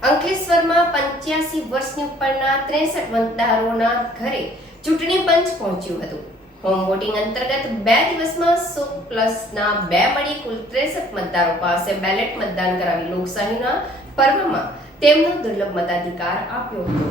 અંકલેશ્વરમાં પંચ્યાસી વર્ષની ઉપરના ત્રેસઠ મતદારોના ઘરે ચૂંટણી પંચ પહોંચ્યું હતું. હોમ વોટિંગ અંતર્ગત બે દિવસમાં સો પ્લસના બે મળી કુલ ત્રેસઠ મતદારો પાસે બેલેટ મતદાન કરાવી લોકશાહીના પર્વમાં તેમનો દુર્લભ મતાધિકાર આપ્યો હતો.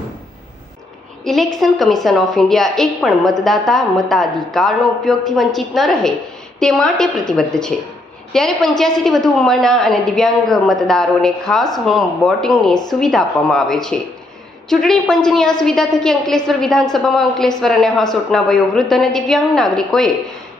ઇલેક્શન કમિશન ઓફ ઇન્ડિયા એક પણ મતદાતા મતાધિકારનો ઉપયોગથી વંચિત ન રહે તે માટે પ્રતિબદ્ધ છે. ત્યારે પંચ્યાસીથી વધુ ઉંમરના અને દિવ્યાંગ મતદારોને ખાસ હોમ વોટિંગની સુવિધા આપવામાં આવે છે. ચૂંટણી પંચની આ સુવિધા થકી અંકલેશ્વર વિધાનસભામાં અંકલેશ્વર અને હાસોટના વયોવૃદ્ધ અને દિવ્યાંગ નાગરિકોએ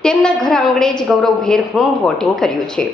તેમના ઘર આંગણે જ ગૌરવભેર હોમ વોટિંગ કર્યું છે.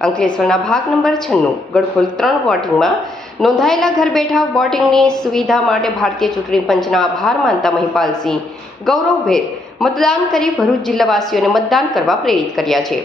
અંકલેશ્વરના ભાગ નંબર છન્નું ગડખોલ ત્રણ વોટિંગમાં નોંધાયેલા ઘર બેઠા વોટિંગની સુવિધા માટે ભારતીય ચૂંટણી પંચના આભાર માનતા મહિપાલસિંહ ગૌરવભેર મતદાન કરી ભરૂચ જિલ્લાવાસીઓને મતદાન કરવા પ્રેરિત કર્યા છે.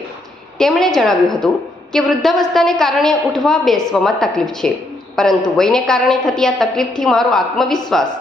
તેમણે જણાવ્યું હતું કે વૃદ્ધાવસ્થાને કારણે ઉઠવા બેસવામાં તકલીફ છે. પરંતુ વયને કારણે થતી આ તકલીફથી મારો આત્મવિશ્વાસ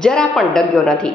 જરા પણ ડગ્યો નથી.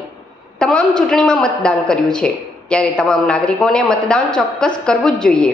તમામ ચૂંટણીમાં મતદાન કર્યું છે. ત્યારે તમામ નાગરિકોને મતદાન ચોક્કસ કરવું જ જોઈએ.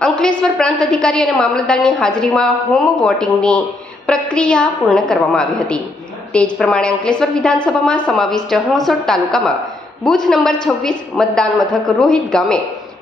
અંકલેશ્વર પ્રાંત અધિકારી અને મામલતદારની હાજરીમાં હોમ વોટિંગની પ્રક્રિયા પૂર્ણ કરવામાં આવી હતી. તે જ પ્રમાણે અંકલેશ્વર વિધાનસભામાં સમાવિષ્ટ હોંસોટ તાલુકામાં બૂથ નંબર છવ્વીસ મતદાન મથક રોહિત ગામે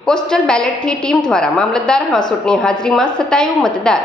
પોસ્ટલ બેલેટથી ટીમ દ્વારા મામલતદાર હાંસોટની હાજરીમાં સતાયુ મતદાર.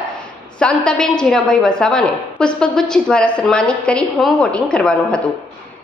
શાંતાબેન ઝીણાભાઈ વસાવાને પુષ્પગુચ્છ દ્વારા સન્માનિત કરી હોમ વોટિંગ કરવાનું હતું.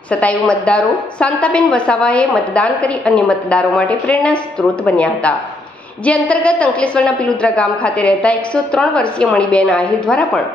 સતાયુ મતદારો શાંતાબેન વસાવાએ મતદાન કરી અન્ય મતદારો માટે પ્રેરણા સ્ત્રોત બન્યા હતા. જે અંતર્ગત અંકલેશ્વરના પિલુદ્રા ગામ ખાતે રહેતા એકસો ત્રણ વર્ષીય મણિબેન આહિર દ્વારા પણ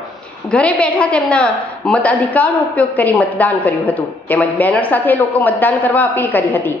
ઘરે બેઠા તેમના મતાધિકારનો ઉપયોગ કરી મતદાન કર્યું હતું. તેમજ બેનર સાથે લોકો મતદાન કરવા અપીલ કરી હતી.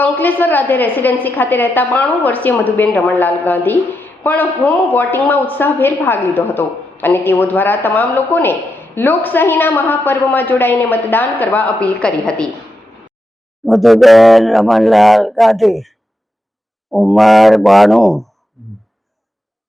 અંકલેશ્વર રાધે રેસિડેન્સી ખાતે રહેતા બાણું વર્ષીય મધુબેન રમણલાલ ગાંધી પણ હોમ વોટિંગમાં ઉત્સાહભેર ભાગ લીધો હતો અને તેઓ દ્વારા તમામ લોકોને લોકશાહીના મહાપર્વમાં જોડાઈને મતદાન કરવા અપીલ કરી હતી. મધુબેન રમણલાલ ગાંધી ઉંમર બાણું.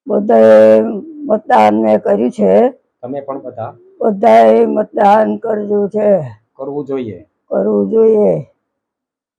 બધાએ મતદાન મેં કર્યું છે. તમે પણ બધા? બધાએ મતદાન કરજો છે. કરવું જોઈએ. કરવું જોઈએ.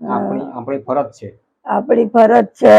આપણી આપણી ફરજ છે. આપણી ફરજ છે.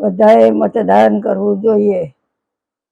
બધાએ મતદાન કરવું જોઈએ.